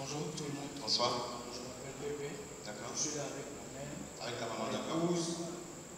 Bonjour tout le monde. Bonsoir. Je m'appelle Bébé. D'accord. Je suis là avec ma mère, Avec ta maman, d'accord. épouse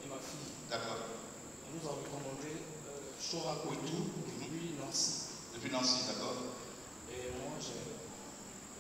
et ma fille. D'accord. On nous a recommandé euh, Chora Koitou depuis Nancy. Depuis Nancy, d'accord. Et moi, j'ai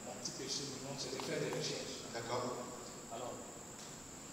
mon petit péché maintenant, c'est de faire des recherches. D'accord. Alors,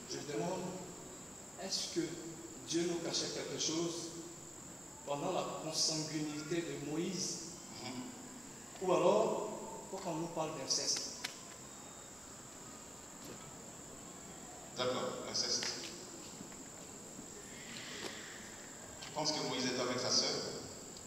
je demande, est-ce que Dieu nous cachait quelque chose pendant la consanguinité de Moïse Mhm. Ou alors, pourquoi on nous parle d'inceste D'accord. Inceste. Tu penses que Moïse est avec sa sœur?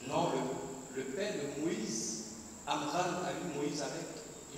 Non, le, le père de Moïse, Amran a eu Moïse avec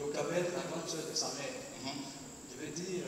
Yokabed, la grande sœur de sa mère. Mhm. Je veux dire.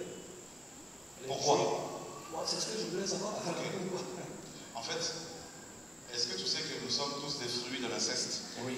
Pourquoi? C'est ce que je voulais savoir. En fait, est-ce que tu sais que nous sommes tous des fruits de l'inceste? Oui.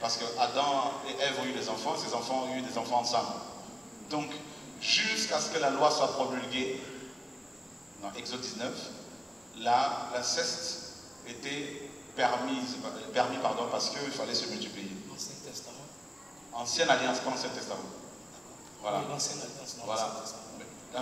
Parce que Adam et Ève ont eu des enfants, ces enfants ont eu des enfants ensemble. Donc, jusqu'à ce que la loi soit promulguée, dans Exode 19, là, l'inceste était permise, permis pardon, parce qu'il fallait se multiplier. L'Ancien Testament. Ancienne alliance, pas Ancien Testament. Voilà. L'Ancienne Alliance, non, Voilà.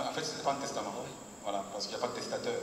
En fait, ce n'est pas un testament. Oui. Voilà, parce qu'il n'y a pas de testateur.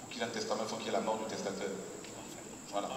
Pour qu'il y ait un testament, il faut qu'il y ait la mort du testateur. Voilà.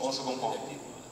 On se comprend.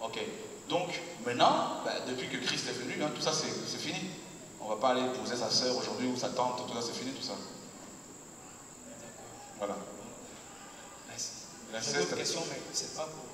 Ok. Donc, maintenant, ben, depuis que Christ est venu, hein, tout ça c'est fini. On ne va pas aller épouser sa sœur aujourd'hui ou sa tante, tout ça c'est fini, tout ça. Voilà. Merci. J'ai d'autres questions, mais c'est pas pour.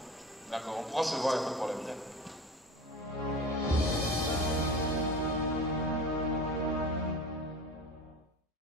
D'accord, on pourra se voir, il n'y a pas de problème. D'accord.